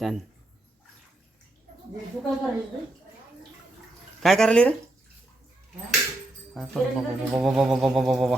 मटण तू काय करायचं रे? काय करायली रे हा? काय कर- बाबा बाबा बाबा बाबा बाबा बाबा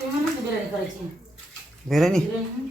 ते म्हणून तू बिर्याणी करायची बिर्याणी बिर्याणी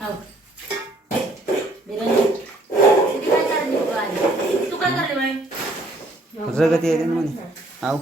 आव. बिर्याणी किती काय करायची तू आज? तू काय करायली बाई रगत येते ना म्हणे आव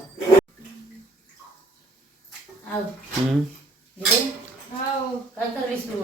आव. हम्म. बिर्याणी? काय करायलीस तू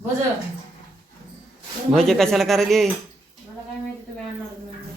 भज भजे कशाला करायली मला काय माहिती तुम्ही आणणार नाही.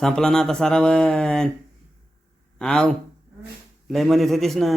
संपला ना आता सारावण आव लय म्हणत होतीस ना.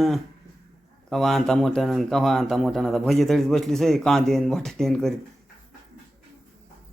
कवा आणता मोठं कवा आणता मोठं आता भजी तळीत बसलीस होय कांदेन बटाटेन करीत.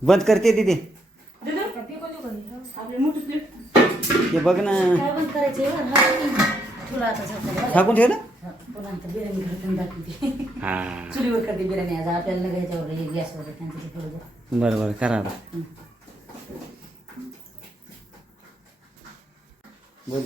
बंद करते तिथे आपली मोठी प्लेट ते बघ ना. तुला आता. टाकून ठेवलं? हा, पुन्हा आता बिर्याणी करताना दाखवते. हा. चुलीवर करते बिर्याणी आज आपल्याला नाही ह्याच्यावर हे गॅसवर त्यांचं ते थोडं जरा. बरं बरं करा आता. हं. बोल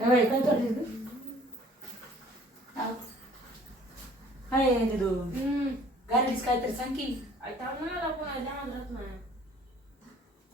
काय बाई, काय करतेस तू? आव. काय आहे ते तू? गारडीस काहीतरी सांग की.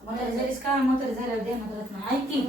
म्हातारी झालीस का? म्हातारी झाल्यावर ध्यानात राहत नाही ऐक की.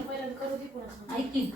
ऐक की.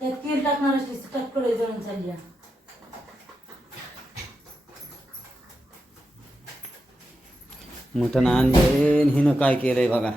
त्यात कीड टाकणार असली तर जळून चालली आहे. मटण आणलेन हिनं काय केलंय बघा.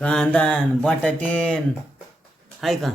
कांदान बटाटेन हाय का?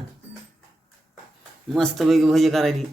मस्त पैकी भजी करायची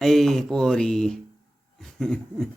ऐ पोरी.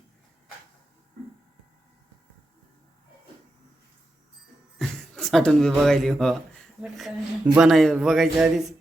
चाटून बी बघायली हो. बनाय बघायच्या आधीच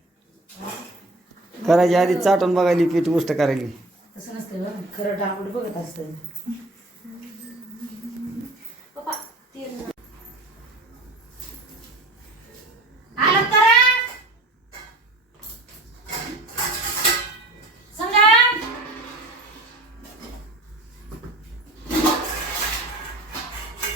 करायच्या आधीच चाटून बघायली पीठ गोष्ट करायली तसं नसतं बरं. खरं डांबड बघत असतं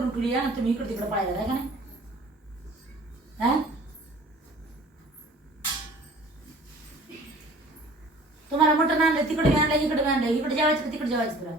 करून ठेवली आणि तुम्ही इकडे तिकडे पळायला काय का नाही? हा? तुम्हाला मटण आणलं तिकडे आणलं इकडे आणलं इकडे जेवायचं का तिकडे जेवायचं तुला.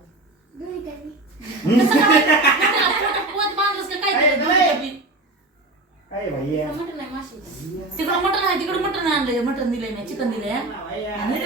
तिकडं मटण आहे तिकडे मटण आणलंय मटण दिलंय मी चिकन दिलंय.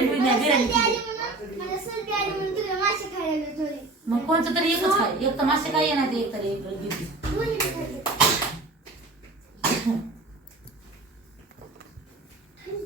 बिर्याणी मग कोणतं तरी एकच काय एक तर मासे काय येणार ते एक तरी एक घेतली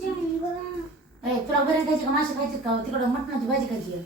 ए, तुला बरं खायचे का मासे खायचे का तिकडं मटणाची भाजी खायची आहे.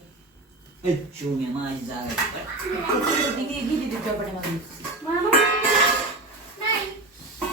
माझी जागा ती गे- गेली ती चौपाट्यामध्ये.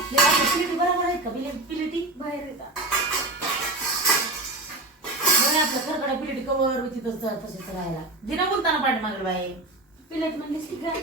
ले, आपल्या प्लेटी बरोबर आहे का प्ले- प्लेटी बाहेर येतात बरं, आपल्या करकडा प्लेटी कवर तसं तसेच राहायला दिना बोलताना पाठी मागेल बाई प्लेट म्हणलीस की काय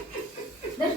धर.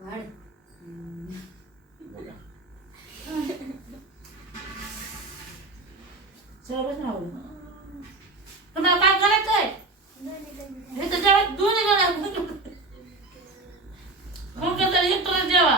वाढ. सर्वच नाव तुम्हाला काय करायचंय हे तर जेव्हा दोन्ही जण मग तर एकटं जेवा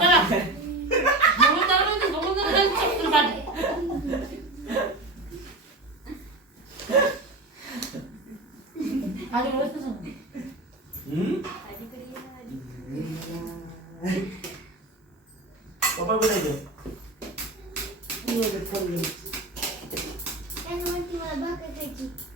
चला मग तर मग तर मग तर चक्कर पाठी. आधी व्यवस्थित सांग. व्यवस्थित करून घे.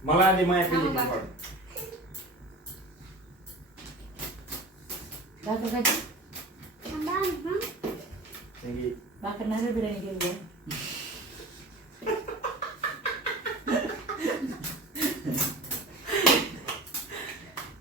मला आधी भाकर खायची भाकर नाही बिर्याणी केली.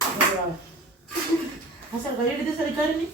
हसायला का? कर मी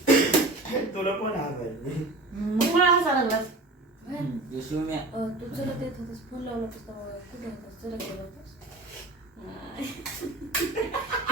तुला पण आहे मग मला हसा लागलास शिवम्या अ, तू चलत येत होतास. फोन लावला होतास तेव्हा. कुठे होतास? चलत गेला होतास.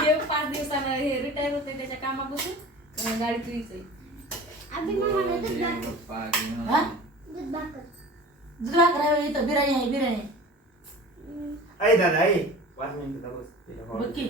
हे पाच दिवसानं हे रिटायर होते त्याच्या कामापासून. गाडी तुझीच आहे. हा? दूध भाकर आहे इथं. बिर्याणी आहे बिर्याणी. ऐ दादा ऐ पाच मिनिटं भावाला. की.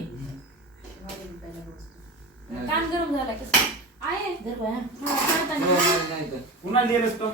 कान गरम झाला कसं आहे जर बाया हा, सांगता ना. पुन्हा लिहिलंस तो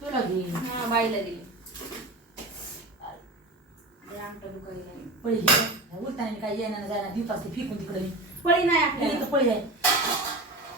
तुला घे हा बाईला दिली लय अंगठा दुखायला लागला. पळी घे उलटाने काय येणार भीप असते फिकून तिकडे पळी नाही आपल्याला इथं पळी आहे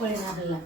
पळी ना आपल्याला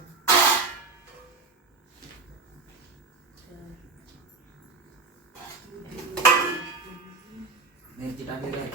मिरची टाकली काय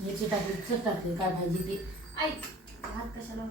मिरची टाकली चट टाकली काय भाजी ती आई। भात कशाला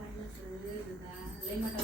लय मोठा.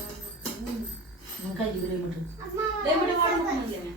मग काय लय मोठा? वाढू बरं.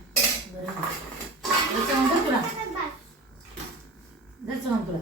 जायचं मग तुला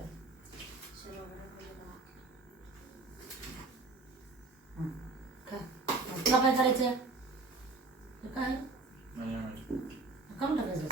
काय करायचं तर काय कमी टाकायचं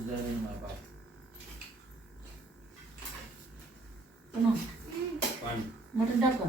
नाही मला पाय पुन्हा पाणी मटण टाक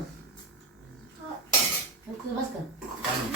बस कर पाणी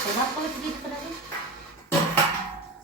तर कोणाचं किती करायचं?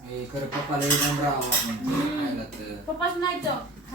हे खरं पप्पाला येऊन राहावं आपण खायला तर पप्पाच नाही तो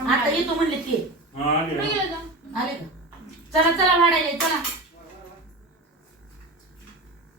आता येतो म्हणले ते हा आली कुठे ना. गेला तो आले का चला चला भाड्याने चला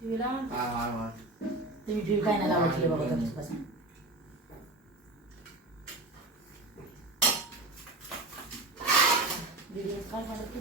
टीव्ही लावून हा हा हा तुम्ही टीव्ही काय नाही लावायची बाबा व्हिडिओ काय होते?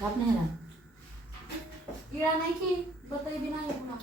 काप नाही ना इळा नाही की बताई बी नाही पुन्हा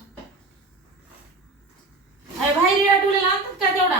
अरे बाहेर येडा ठेवलेला आणतात का तेवढा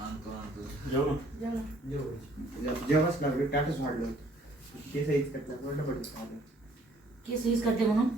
आणतो जेवण जेवण जेव्हाच लागलं टाटच वाढलं होतं केस हेच करतात म्हणलं पडलं खायला. केस यूज करते म्हणून?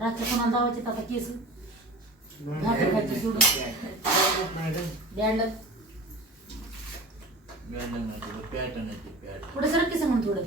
रातच्या कोणाला लावायचे आता केस? भाकर खायची सोडून. बँड पॅटर्न आहे पॅटर्न आहे ते पॅटर्न. पुढे सरक केस म्हणून थोडं.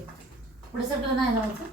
पुढे सरकलं नाही लावायचं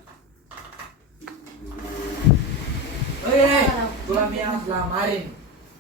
तुला मी असला मारेन.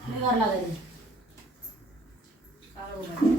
निवार काळं सकाळी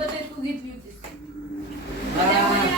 बताई तू घेतली होतीस उद्या म्हणे,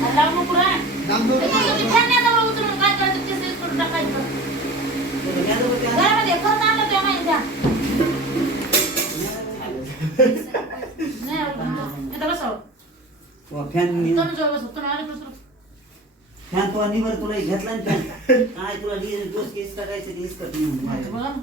अरे लावू नको रे. दाम दोन ते काय होते, फॅन नाही केस. नाही तो निवर तुला घेतला ना फॅन काय तुला डी- डोस केस टाकायचं ते इसकट म्हणून बाहेर. बघा ना.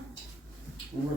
वर.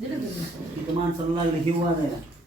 दिलं का तुम्ही? तिथं माणसाला लागलं हिव वाजायला बाबा,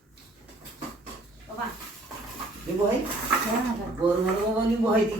लिंबू आहे. बरं मला बाबा लिंबू आहे ती.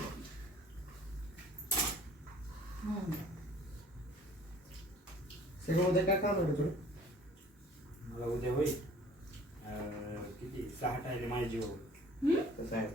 सगळं उद्या काय काम होतं तुला? मला उद्या होईल. अं, किती? सहा टायले माझी जीव. कसं आहे.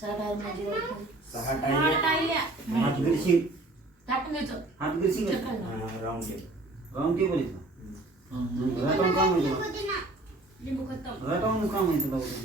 सहा हा, टायले. टाळल्या. हात गिरशी टाकून द्यायचं हात गिरशी चल काय झालं? हा, राऊंड टेबल राऊंड टेबल येतो काम आहे तुला लिंबू खतम. राटावून काम आहे तुला उद्या.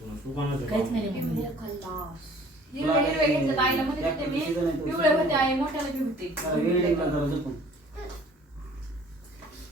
काहीच काम. नाही लिंबू लिंबू. खल्लास हिरवे हिरवे घेतले आईला मध्ये होते मी पिवळे होते आई मोठ्याला बी होते जरा वेल्डिंगला जरा जपून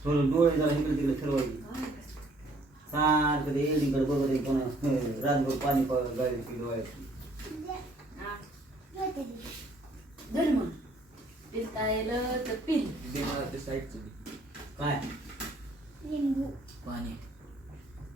थोडं डोळे जरा इकडे तिकडे फिरवायचे सारखं ते एडिकडे बघत कोणा रातभर पाणी गाडी फिरवायचं हा. धर मग पिस्तायलं तर पिल दे मला ते साईडचं काय पाणी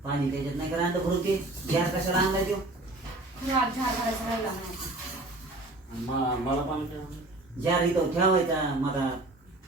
पाणी त्याच्यात नाही का रांदा भरू ते कशाला झाड झाड झाडाचा राहिला म्हणायचं. आणि मा- मला पाणी ठेवा. इथं ठेवायचा माझा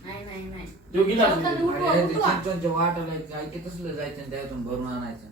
नाही नाही नाही. तो गेला चौकात उठवा, अरे ते उठवा. चिंचोनच्या वाटाला काय ते तसलं जायचं आणि त्यातून भरून आणायचं.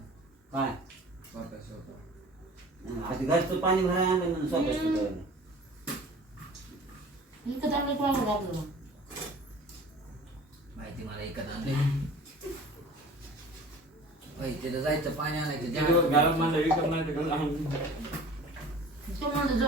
काय? घरचं पाणी भरायला आणलं म्हणून स्वतःच करायला. चांगलं माहिती मला एकच आणले तिथं जायचं पाणी आणायचं घरात. माझं विकत नाही तर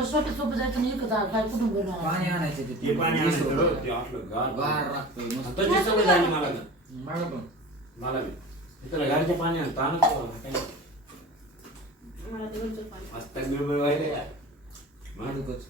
सोपे सोपे जायचं नाही इकडं काय कुठून घेणार पाणी आणायचं ते तिथे पाणी वीस आणायचं रुपये. रो, ते असलं गार गार लागतोय मस्त तशी सवय झाली मला तर. मला पण मला बी आणतं आणत नाही. मला पाणी मस्त व्हायला यार. मग माडूकच.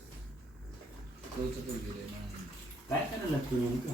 काय करायला लागतं नेमकं?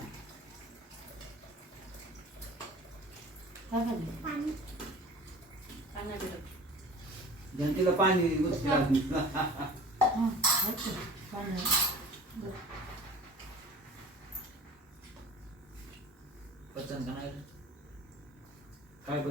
काय खाल्लं? पाणी नाही भेटत. जनतेला पाणी गोष्टी. हा, अच्छा. पाणी आहे. पचन का नाही रे? काय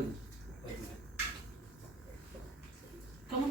का मग?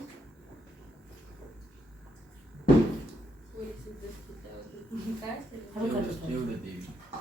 हळू एवढं ते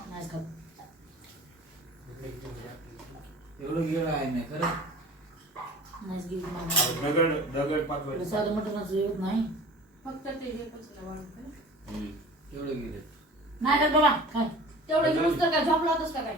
नाही खात. एवढं गेलं आहे नाही खरं. पाठवायचं. साधं मटणाचं येत नाही. फक्त ते हे पचलं वाढतं. हम्म. एवढं गेलं. नाही बाबा काय? तेवढं घेऊन तर काय झोपला होतास का काय?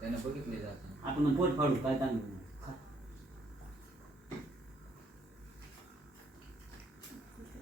त्यानं बघितले जात आपण पोट फाडू काय काय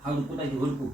हाडू कुठायची हुडकू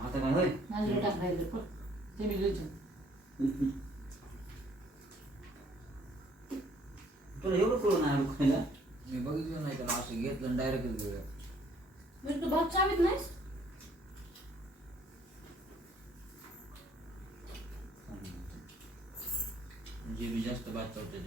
आता काय होय माझ्या टाक खायचं पण ते मी घ्यायचं तुला एवढं कळून आहे हाडू खायला मी बघितलं नाही त्याला असं घेतलं डायरेक्टच गेलं. म्हणजे तू भात चावीत नाहीस? जे बी जास्त बात चावते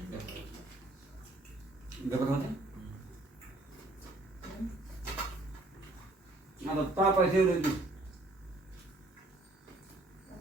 आता ताप आहे ठेवलं तू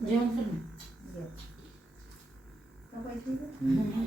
जेवण कर. ना.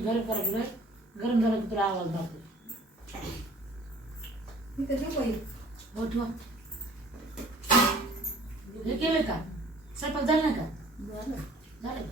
गरम करायचं गरम झालं की तुला आवाज राहतो हो ठेवा हे केलंय का? स्वयंपाक झाला नाही का? झालं.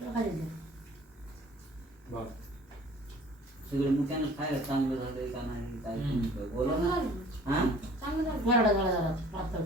का? द्यायचं? बघ. सगळं मुख्यानं खायला चांगलं झालंय का नाही काय. बोला ना. हा? चांगलं झालं. वरडा झाला. पातळ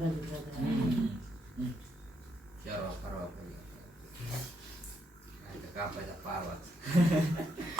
कापायचा पारवाच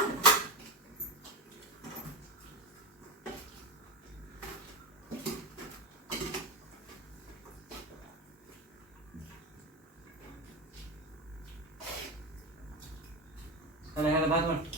त्याला ह्याला भात वाट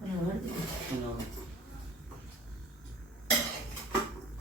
पण वरती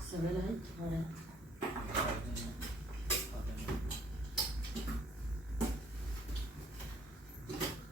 सगळं आहे वरडा.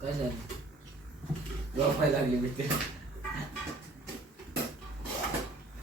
काय झालं झोपाय लागली भीती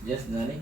जास्त झाले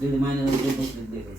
दीड महिन्याला बसले ते.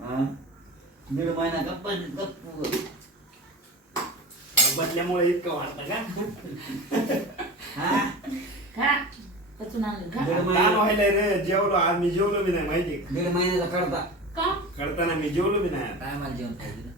हा? दीड महिना गप्प गप्प बदल्यामुळे इतकं वाटतं का? हा? का कचून आणलं का दीड ताण महिना व्हायलाय रे जेवलो आज मी जेवलो बी नाही माहिती का? दीड महिन्याचा करता का? करताना मी जेवलो बी नाही. काय मला जेवण पाहिजे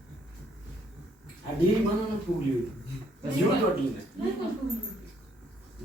आधी म्हणून फुगली होती. जीवच वाटली.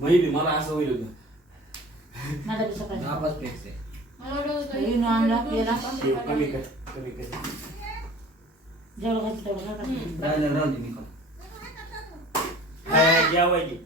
माहिती मला असं होईल होतं. माझ्या बी सकाळी नापास फिक्स आहे. मला वाटलं होतं हे आणला, केला. ते कमी कर कमी कर. जेवढं खायचं तेवढं खा. टाकून. राहिलं राहू दे मी खाऊ. काय जेवायची.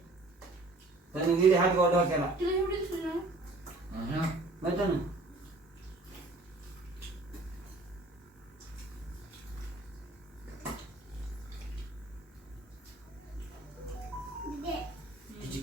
त्याने गेली हात गोड डोक्याला तिला एवढी दिसली ना? अहं. माहिती ना?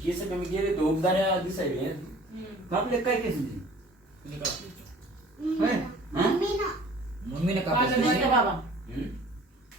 केस कमी केले तो उबदाऱ्या दिसायले हम्म. आपले काय केस कापली? होय? हा? मम्मीने पाहिलं कापली नाही बाबा। हम्म?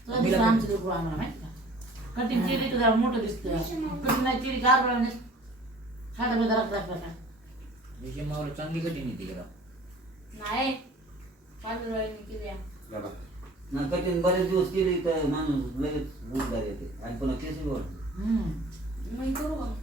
तुला दिसलं आमचं लोकं आम्हाला माहिती का कटिंग चिरी तर जरा मोठं दिसतं कटिंग नाही चिरी गार नाही। साधा बदा रक्त रक्त विषय मावलं चांगली कठीण येते करा नाही पाच वेळाने केल्या बघा. ना कठीण बरेच दिवस केली तर माणूस लगेच बुजदार येते आणि पुन्हा केस वाढते हम्म। मग करू? का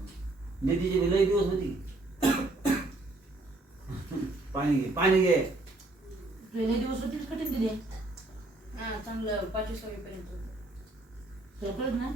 निधीची लई दिवस होती. पाणी घे पाणी घे. लई दिवस होतीच कटिंग दिली. हा चांगलं पाचवी. तुला कळत ना.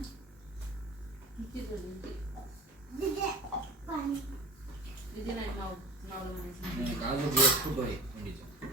दिदी नाही नाव नाव म्हणायचं. दिवस फुटो आहे थंडीचं.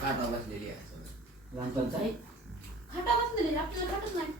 काटा बसलेली आहे. लहानपणचा? खाटा बसलेली आपल्याला खाटच नाही.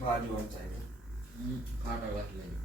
भाजी वाढचा आहे हम्म, काटा बसलेली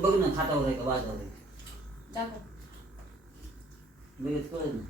बघ ना खातावर आहे का बाजावर आहे दाखव लगेच कळत ना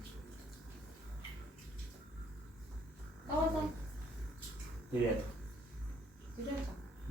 ते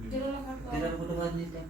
तिरला तिला कुठं नाही त्या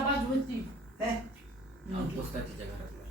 बाजू होती अंकुश तिच्या घरातला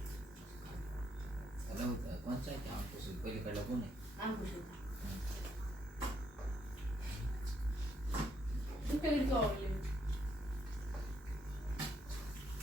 त्याला होतं कोणचा आहे ते अंकुश पलीकडला कोण आहे अंकुश होता.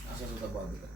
असाच होता बाजूला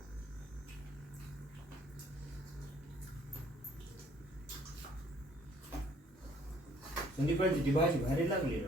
संदीपाची ती भाजी भारी लागली रे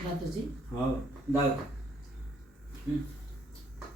रात्रीची हो डाळ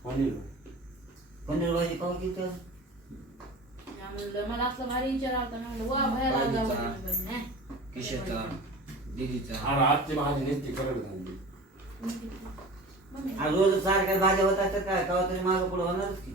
पनीर पनीर भाजी पाव किती मी म्हणलं मला असलं भारी विचार आलता मी म्हणलं वा भया बाजूचा. लागा किशोरचा दीदीचा. आजची भाजी नेसती करत झाली. आज रोज सारख्या भाज्या होत असतात काय कवा तरी मागं पुढं होणारच की.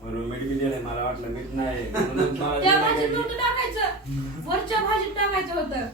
म्हणून मीठ बी दिलंय मला वाटलं मीठ नाही. म्हणून मला त्या दिलं भाजीत घरी. नव्हतं टाकायचं. वरच्या भाजीत टाकायचं होतं.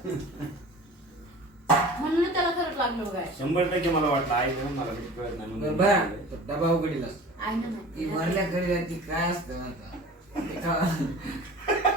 म्हणून त्याला खरंच लागलं काय शंभर टक्के मला वाटलं आई म्हणून मला मीठ कळत नाही म्हणून बरं तो डबा उघडीला असतो. आहे ना ती नाही भरल्या करीला ती काय असतं आता? ते का-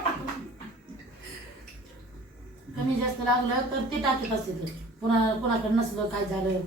कमी जास्त लागलं तर ते टाकत असते पुन्हा कोणाकडे नसलं काय झालं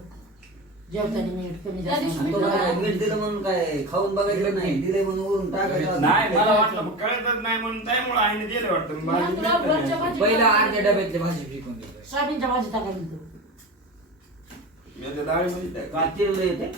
जेवताना मीठ कमी जास्त मीठ काय दिलं म्हणून काय खाऊन बघायचं नाही दिले म्हणून वरून टाकायचं नाही मला वाटलं मग कळतच नाही म्हणून त्यामुळे आईने दिलं वाटतं. मग भाजी तुला मीठ वरच्या नाही. भाजी- पहिला अर्ध्या डब्यातली भाजी फेकून देतोय सोयाबीनच्या भाजी टाकायला म्हणतो मी आता डाळीमध्ये टाकलं. का तेल येते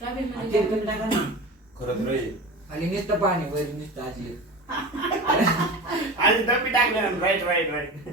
सोयाबीन तेल मध्ये कमी टाका ना. खरंच रे खाली नुसतं पाणी वर नुसतं आजी. आणि डबी टाकलं राईट राईट राईट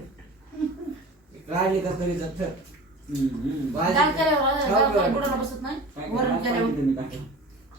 राहिली का तरी जात हम्म, हम्म. डाळ केल्यावर खाऊ डाळ बरं. बुडाला बसत नाही काय वरण केल्यावर कमी टाका.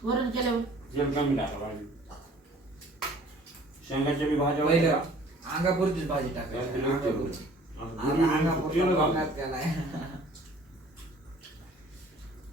वरण केल्यावर जेल कमी टाका भाजी शेंगाच्या बी भाज्या पहिलं होत्या. अंगापुरतीच भाजी टाकायची दिलं. अंगापुरती. बघणार त्याला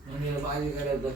म्हणजे भाजी करायचं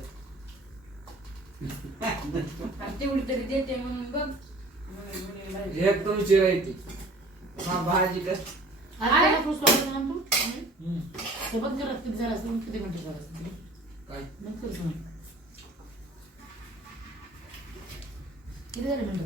आणि तेवढी तरी देते म्हणून बघ म्हणून- म्हणून भाजी. एक दोन चिरायची हा भाजी आता पुस्तक वाचलं ना तू? हम्म. ते बघ करत किती झालं असतं? किती मिनिटं झालं असतं काय? मग करतो ना. किती झाले मिनिटं?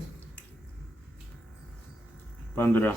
पंधरा.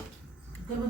कर बघ